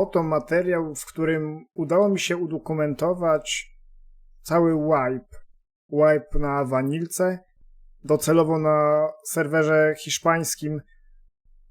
Oto materiał, w którym udało mi się udokumentować cały wipe. Wipe na wanilce, docelowo na serwerze hiszpańskim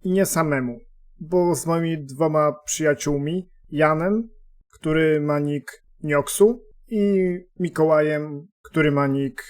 i nie samemu, bo z moimi dwoma przyjaciółmi, Janem, który ma nick Nioksu i Mikołajem, który ma nick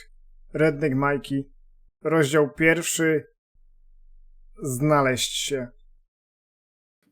Redneck Mikey. Rozdział pierwszy Znaleźć się.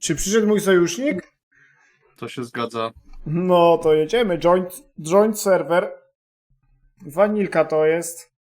Czy przyszedł mój sojusznik? To się zgadza. No to jedziemy. Joint, joint server. Wanilka to jest.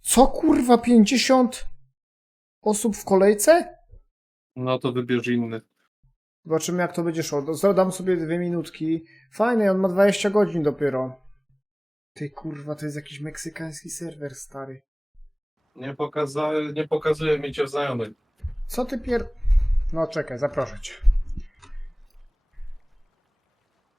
Co kurwa 50 osób w kolejce? No to wybierz inny. Zobaczymy jak to będzie szło. Zadam sobie dwie minutki. Fajny, on ma 20 godzin dopiero. Ty kurwa, to jest jakiś meksykański serwer stary. Nie, pokaza... nie pokazuje mi cię znajomych. Co ty pier... No czekaj, zaproszę cię.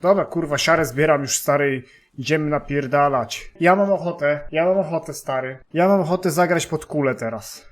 Dobra, kurwa, siarę zbieram już, stary. Idziemy napierdalać. Ja mam ochotę, ja mam ochotę, stary. Ja mam ochotę zagrać pod kulę teraz.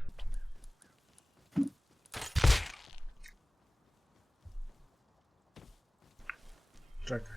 Czekaj.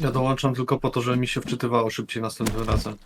Ja dołączam tylko po to, żeby mi się wczytywało szybciej następnym razem.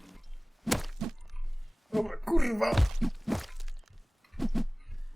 Dobra, kurwa.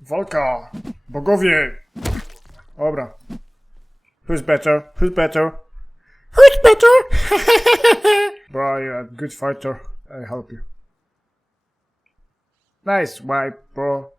Walka. Bogowie. Dobra. Who's better? Who's better? Who's better? Bro, you're a good fighter. I help you. Nice wipe, bro.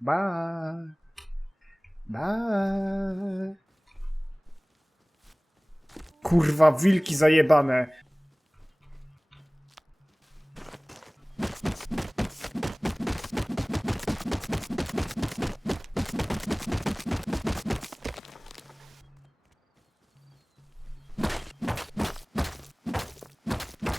Bye. Bye. Kurwa, wilki zajebane.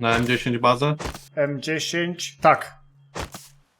Na M10 bazę? M10. Tak.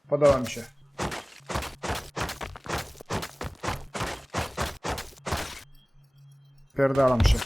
Podoba mi się. Pierdalam się.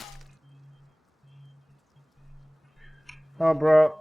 Bro.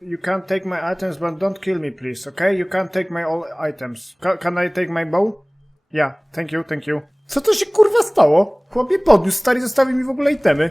You can't take my items, but don't kill me, please, okay? You can't take my all items. Ca can I take my bow? Yeah, thank you, thank you. Co to się kurwa stało? Chłopie podniósł, stary zostawił mi w ogóle itemy.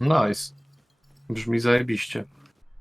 Nice. Brzmi zajebiście.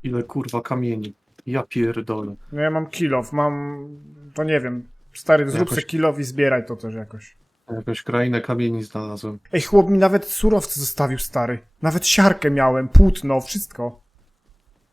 Ile kurwa kamieni. Ja pierdolę. No ja mam kilof, mam... To nie wiem. Stary, zrób Jakoś- kilof i zbieraj to też jakoś. Jakąś krainę kamieni znalazłem. Ej, chłop mi nawet surowce zostawił, stary. Nawet siarkę miałem, płótno, wszystko.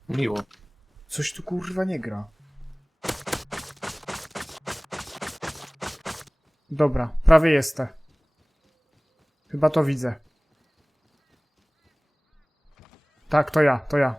Miło. Coś tu kurwa nie gra. Dobra, prawie jestem. Chyba to widzę. Tak, to ja, to ja.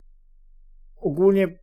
Ogólnie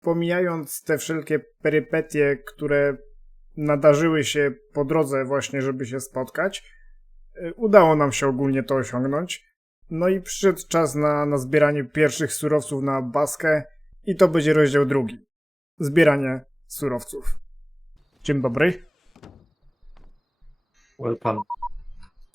pomijając te wszelkie perypetie, które nadarzyły się po drodze właśnie, żeby się spotkać, y, udało nam się ogólnie to osiągnąć. No i przyszedł czas na, na zbieranie pierwszych surowców na baskę i to będzie rozdział drugi. Zbieranie surowców. Dzień dobry. Well pan.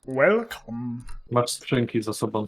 Welcome. Masz skrzynki za sobą.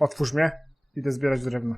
Otwórz mnie. Idę zbierać drewno.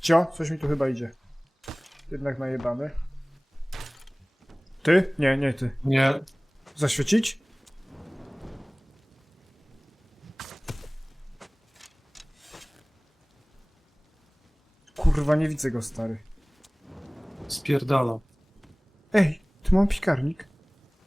Cio, coś mi tu chyba idzie. Jednak najebany. Ty? Nie, nie ty. Nie. Zaświecić? Kurwa, nie widzę go, stary. Spierdala. Ej, tu mam piekarnik.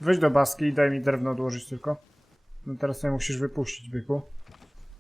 Weź do baski i daj mi drewno odłożyć tylko. No teraz mnie musisz wypuścić, byku.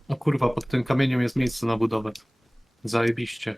O kurwa, pod tym kamieniem jest miejsce na budowę. Zajebiście.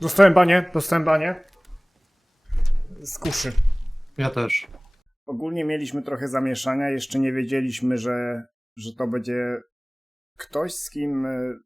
Dostałem banie, dostałem banie. Z kuszy. Ja też. Ogólnie mieliśmy trochę zamieszania, jeszcze nie wiedzieliśmy, że, że to będzie ktoś, z kim, e,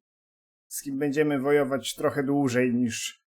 z kim będziemy wojować trochę dłużej niż,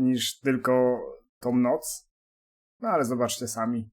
niż tylko tą noc. No ale zobaczcie sami.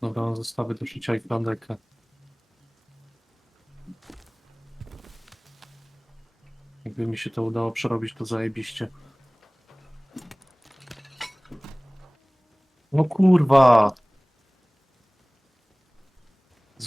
Dobra, mam zestawy do szycia i plandekę. Jakby mi się to udało przerobić, to zajebiście. No kurwa!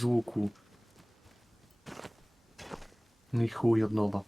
Z łuku. No i chuj od nowa.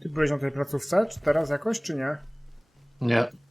Ty byłeś na tej placówce? Czy teraz jakoś, czy nie? Nie.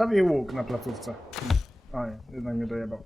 Zostawię łuk na placówce. A nie, jednak mnie dojebał.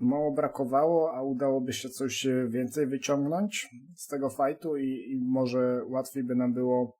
Mało brakowało, a udałoby się coś e, więcej wyciągnąć z tego fajtu i, i może łatwiej by nam było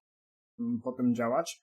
mm, potem działać.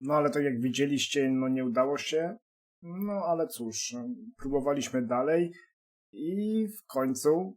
No ale tak jak widzieliście, no nie udało się. No ale cóż, e, próbowaliśmy dalej i w końcu,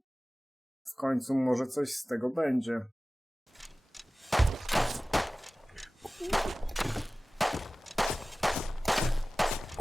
w końcu może coś z tego będzie.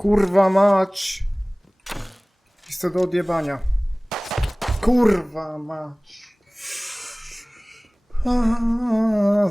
Kurwa mać! Jest to do odjebania. Kurwa mać.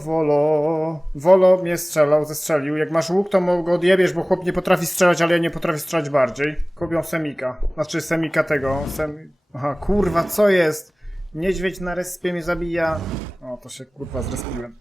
Wolo. Wolo mnie strzelał, zestrzelił. Jak masz łuk, to go odjebiesz, bo chłop nie potrafi strzelać, ale ja nie potrafię strzelać bardziej. Kupią semika. Znaczy semika tego. Sem... Aha, kurwa, co jest? Niedźwiedź na respie mnie zabija. O, to się kurwa zrespiłem.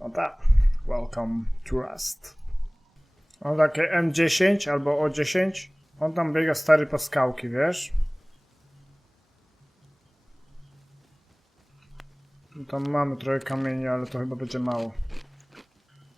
No tak. Welcome to Rust. On takie M10 albo O10. On tam biega stary po skałki, wiesz? No Tam mamy trochę kamieni, ale to chyba będzie mało.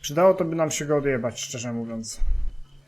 Przydało to by nam się go odjebać, szczerze mówiąc.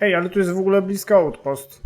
Ej, ale tu jest w ogóle blisko outpost.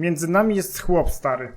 Między nami jest chłop stary.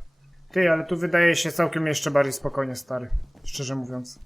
Ty, ale tu wydaje się całkiem jeszcze bardziej spokojnie stary. Szczerze mówiąc.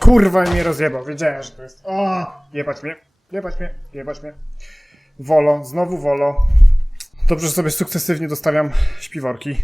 Kurwa mnie rozjebał, wiedziałem, że to jest. O, jebać mnie, jebać mnie, jebać mnie. Wolo, znowu wolo. Dobrze, że sobie sukcesywnie dostawiam śpiworki.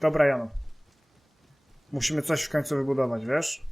Dobra, Jano. Musimy coś w końcu wybudować, wiesz?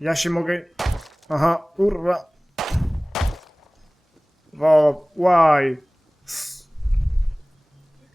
Ja się mogę... Aha, kurwa. O, why?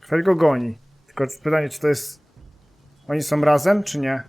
Kto go goni? Tylko pytanie, czy to jest... Oni są razem, czy nie?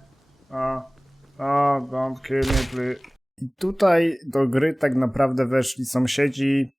A, a, don't kill me, please. I tutaj do gry tak naprawdę weszli sąsiedzi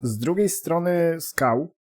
z drugiej strony skał.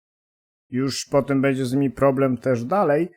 Już potem będzie z nimi problem też dalej,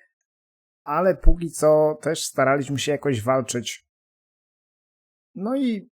ale póki co też staraliśmy się jakoś walczyć. No i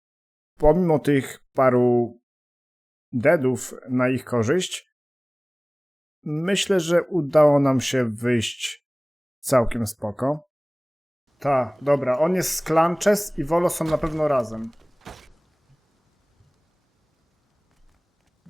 pomimo tych paru deadów na ich korzyść, myślę, że udało nam się wyjść całkiem spoko. Ta, dobra, on jest z Clanches i Volo są na pewno razem.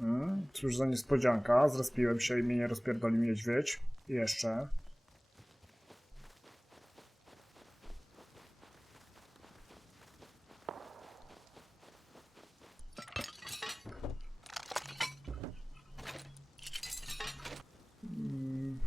Mm, cóż za niespodzianka, zrespiłem się i mnie nie rozpierdolił niedźwiedź. I jeszcze. Mm.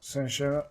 W sensie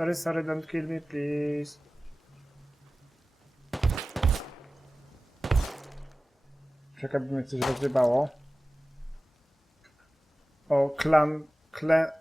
Sorry, sorry, don't kill me, please. Czekaj, by mnie coś rozrybało. O, klan... Kle...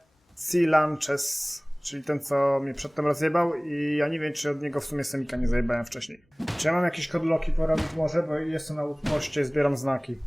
Lanches, czyli ten, co mnie przedtem rozjebał i ja nie wiem, czy od niego w sumie semika nie zajebałem wcześniej. Czy ja mam jakieś kodloki porobić może, bo jestem na utmoście, zbieram znaki.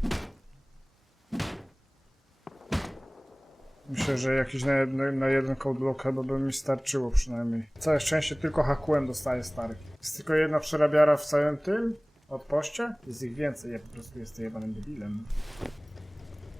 Myślę, że jakiś na, jedno, na jeden codeblock chyba by mi starczyło przynajmniej. Całe szczęście tylko hakułem dostaję stary. Jest tylko jedna przerabiara w całym tym odpoście? Jest ich więcej, ja po prostu jestem jebanym debilem.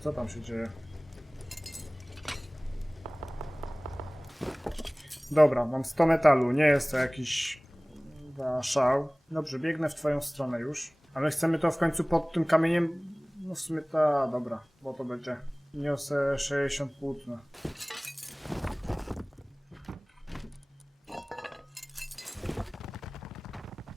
Co tam się dzieje? Dobra, mam 100 metalu, nie jest to jakiś chyba szał. Dobrze, biegnę w twoją stronę już. Ale chcemy to w końcu pod tym kamieniem... No w sumie ta, dobra, bo to będzie. Нес ще ще путно.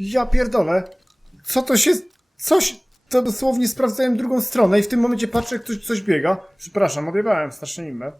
Ja pierdolę! Co to się... Coś... To dosłownie sprawdzałem drugą stronę i w tym momencie patrzę, jak ktoś coś biega. Przepraszam, odjebałem strasznie imbę.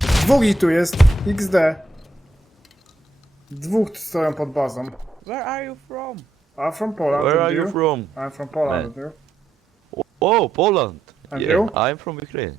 Dwóch tu jest. XD. Dwóch stoją pod bazą. Where are you from? I'm from Poland. Where are you from? I'm from Poland. And you? Oh, Poland. And yeah, you? I'm from Ukraine.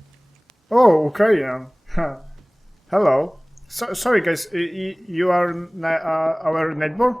Oh, Ukrainian. Hello. So, sorry, guys. y- y- You are uh, our neighbor?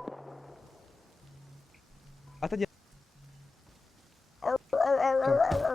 A.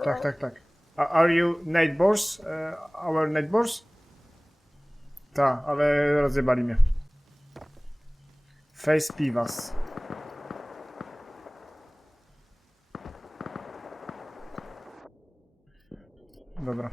Tak, tak, tak. A- Are you neighbors? Uh, our neighbors? Tak, ale rozjebali mnie. Face Pivas. Dobra.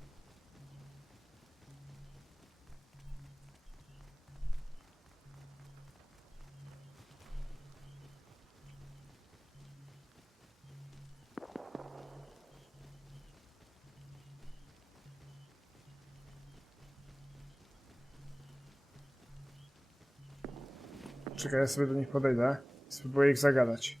Czekaj, ja sobie do nich podejdę. Spróbuję ich zagadać.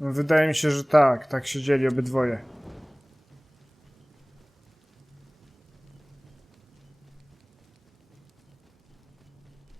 No, wydaje mi się, że tak. Tak siedzieli obydwoje.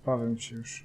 Powiem ci już.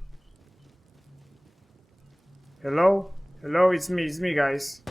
Hello? Hello, it's me, it's me, guys.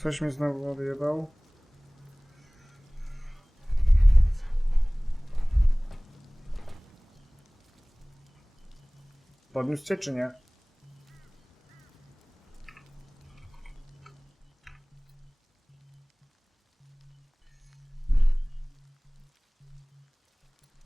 Ktoś mnie znowu odjebał. Podniósł cię czy nie?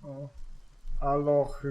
O. Aloch.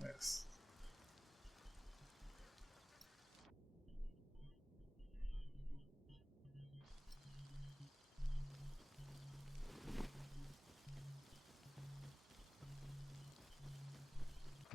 Jest.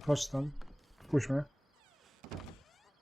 Chodź tam. Mnie.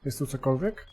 Jest tu cokolwiek?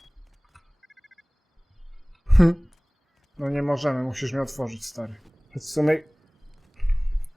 Hm. No nie możemy, musisz mnie otworzyć, stary. W sumie...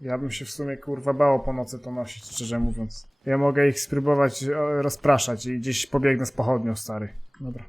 Ja bym się w sumie, kurwa, bało po nocy to nosić, szczerze mówiąc. Ja mogę ich spróbować e, rozpraszać i gdzieś pobiegnę z pochodnią, stary. Dobra.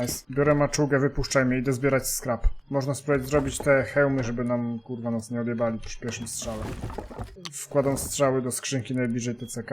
Nice. Biorę maczugę, wypuszczaj mnie, idę zbierać scrap. Można spróbować zrobić te hełmy, żeby nam, kurwa, nas nie odjebali przy pierwszym strzale. Wkładam strzały do skrzynki najbliżej TCK.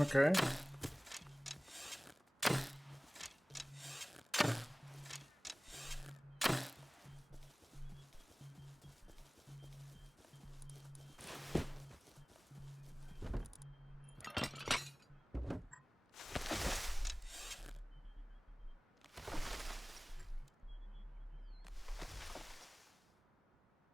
Okay.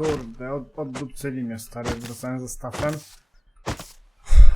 Kurde, od, oddupcyli mnie stary, wracałem ze stafem.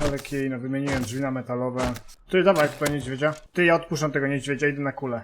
Ale kij, no wymieniłem drzwi na metalowe. Ty, dawaj tutaj niedźwiedzia. Ty, ja odpuszczam tego niedźwiedzia, idę na kulę.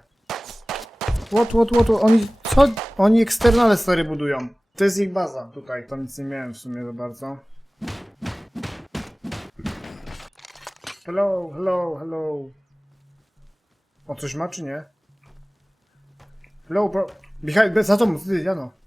Łot, łot, łot, oni, co? Oni eksternale stary budują. To jest ich baza tutaj, to nic nie miałem w sumie za bardzo. Hello, hello, hello. O, coś ma czy nie? Hello, bro. Behind, za tobą, ty, Jano.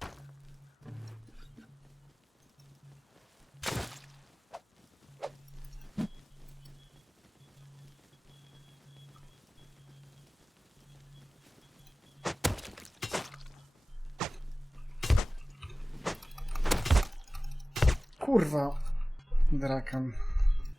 Kurwa. Drakan.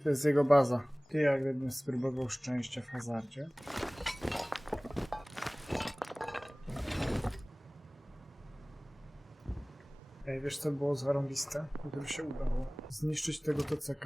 To jest jego baza. Ty jak gdybym spróbował szczęścia w hazardzie. Ej, wiesz co było zarąbiste? Gdyby się udało zniszczyć tego TCK.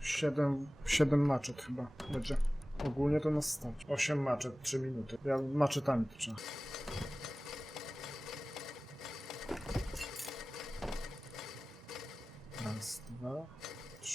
7, 7 maczet chyba będzie. Ogólnie to nas stać. 8 maczet, 3 minuty. Ja maczetami to trzeba.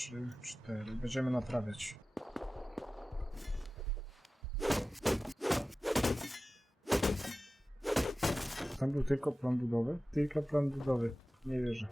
Trzy, cztery. Będziemy naprawiać. Tam był tylko plan budowy? Tylko plan budowy. Nie wierzę.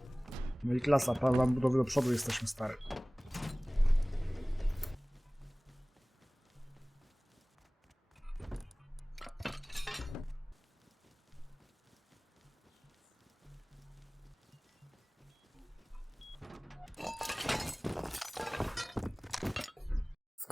No i klasa, plan budowy do przodu jesteśmy stary.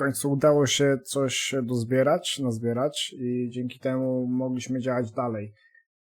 Końcu udało się coś dozbierać, nazbierać i dzięki temu mogliśmy działać dalej.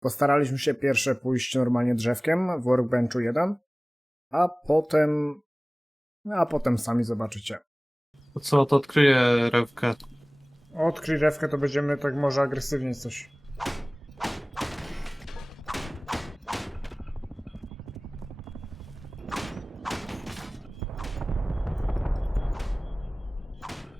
Postaraliśmy się pierwsze pójść normalnie drzewkiem w workbenchu 1, a potem... a potem sami zobaczycie. Co, to odkryję rewkę. Odkryj rewkę, to będziemy tak może agresywnie coś.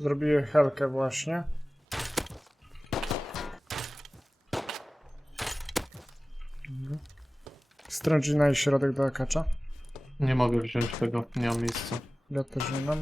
Zrobię helkę właśnie. Strądzina i środek do akacza. Nie mogę wziąć tego, nie mam miejsca. Ja też nie mam.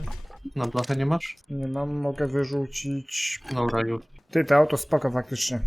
Na blachę nie masz? Nie mam, mogę wyrzucić... Dobra, już. Ty, to auto spoko faktycznie.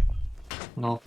No,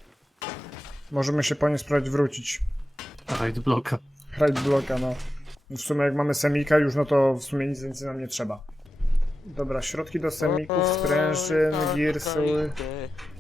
Możemy się po nie spróbować wrócić. raid bloka. Ride blocka, no. W sumie jak mamy semika już, no to w sumie nic więcej nam nie trzeba. Dobra, środki do semików, sprężyn, tak, girsy.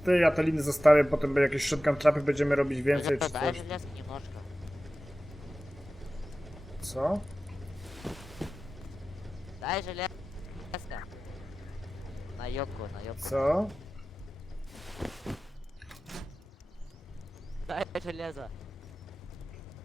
Ty, ja te liny zostawię, potem jakieś shotgun trapy będziemy robić więcej czy coś. Co? Daj żelazkę. Na joku, na joku. Co? Daj żelazo.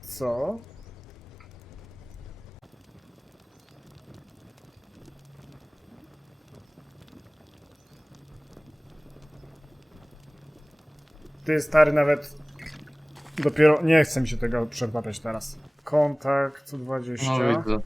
Co? Ty stary nawet dopiero nie chcę mi się tego przebaczać teraz. Kontakt 20. No widzę.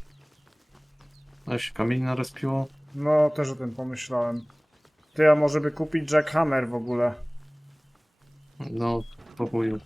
A się kamień narespiło? No też o tym pomyślałem. Ty, a może by kupić Jackhammer w ogóle? No, próbuję.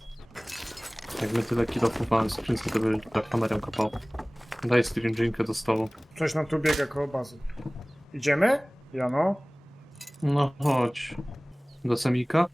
Jakby tyle kilofów mam w skrzynce, to by kamerę kopał. Daj stringinkę do stołu. Coś nam tu biega koło bazy. Idziemy? Jano? No chodź. Do semika?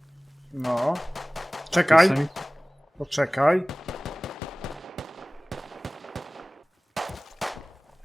No. Czekaj, poczekaj.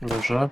Leżę.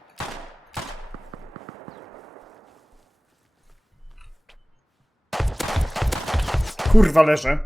Kurwa leżę.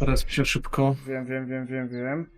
Resp się szybko. Wiem, wiem, wiem, wiem, wiem.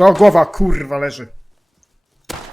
No, głowa, kurwa, leży.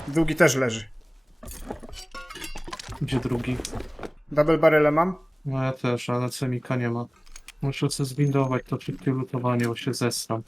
Drugi też leży. Gdzie drugi? Double barrele mam? No ja też, ale semika nie ma. Muszę sobie zbindować to szybkie lutowanie, bo się zesram.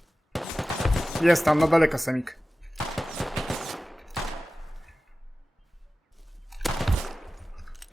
Jest tam, no daleko, Semik.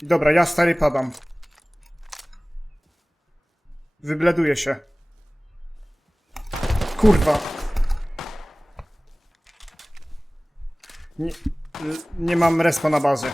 Dobra, ja stary padam. Wybleduję się. Kurwa. Nie, nie mam respa na bazie.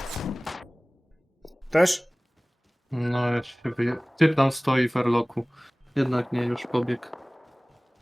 Też? No ja się wyje... Typ tam stoi w airlocku. Jednak nie, już pobiegł.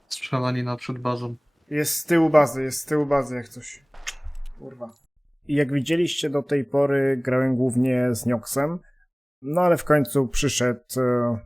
Strzelanina przed bazą. Jest z tyłu bazy, jest z tyłu bazy jak coś. Kurwa. I jak widzieliście do tej pory grałem głównie z Nioxem, no ale w końcu przyszedł e,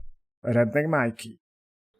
Redneck Mikey.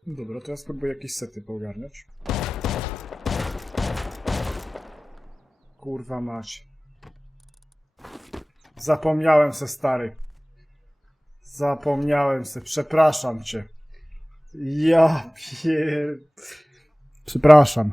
Dobra, to ja spróbuję jakieś sety poogarniać. Kurwa mać. Zapomniałem se stary. Zapomniałem se, przepraszam cię. Ja pier... Przepraszam.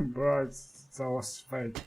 Bro, fake.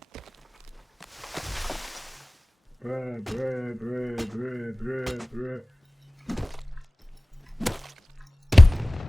Bre, bre, bre, bre, bre, bre.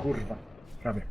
Kurwa, prawie.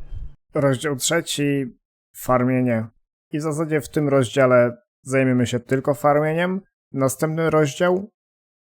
Rozdział trzeci. Farmienie. I w zasadzie w tym rozdziale zajmiemy się tylko farmieniem. Następny rozdział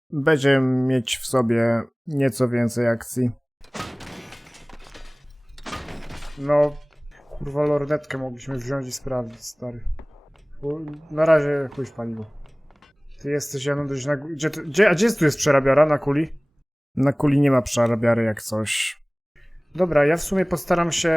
będzie mieć w sobie nieco więcej akcji. No, Kurwa, lornetkę mogliśmy wziąć i sprawdzić, stary. Bo na razie w paliwo. Ty jesteś, ja dość na... Gdzie, ty, gdzie, a gdzie tu jest przerabiara? Na kuli? Na kuli nie ma przerabiary jak coś. Dobra, ja w sumie postaram się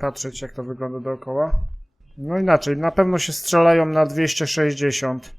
patrzeć, jak to wygląda dookoła. No inaczej, na pewno się strzelają na 260.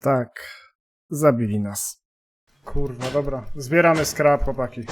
Tak, zabili nas. Kurwa, dobra. Zbieramy skrap, chłopaki.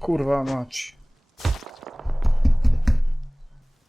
Kurwa mać.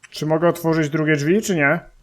Czy mogę otworzyć drugie drzwi, czy nie?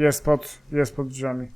Jest pod, jest pod drzwiami.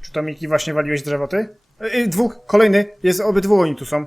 Czy to Miki właśnie waliłeś drzewo, ty? Ej, ej, dwóch, kolejny, jest obydwu oni tu są.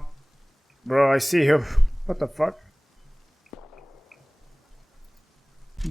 Bro, I see you. What the fuck?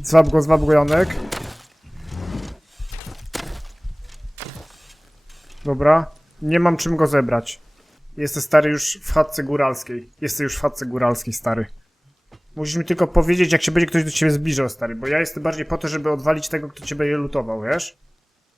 Zwab go, zwab go, Janek. Dobra, nie mam czym go zebrać. Jesteś stary już w chatce góralskiej. Jesteś już w chatce góralskiej, stary. Musisz mi tylko powiedzieć, jak się będzie ktoś do ciebie zbliżał, stary, bo ja jestem bardziej po to, żeby odwalić tego, kto cię będzie lutował, wiesz?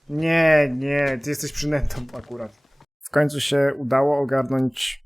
Nie, nie, ty jesteś przynętą akurat. W końcu się udało ogarnąć,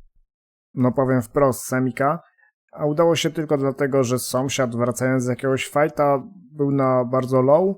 no powiem wprost, Semika, a udało się tylko dlatego, że sąsiad wracając z jakiegoś fajta był na bardzo low,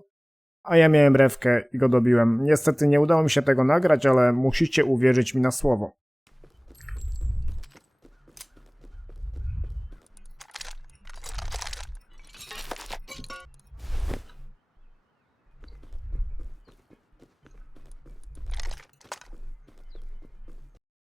a ja miałem rewkę i go dobiłem. Niestety nie udało mi się tego nagrać, ale musicie uwierzyć mi na słowo.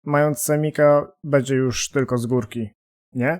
Mając Semika, będzie już tylko z górki, nie?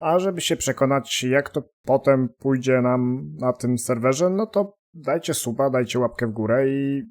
A żeby się przekonać, jak to potem pójdzie nam na tym serwerze, no to dajcie suba, dajcie łapkę w górę i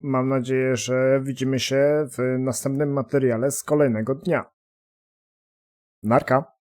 mam nadzieję, że widzimy się w następnym materiale z kolejnego dnia. Narka.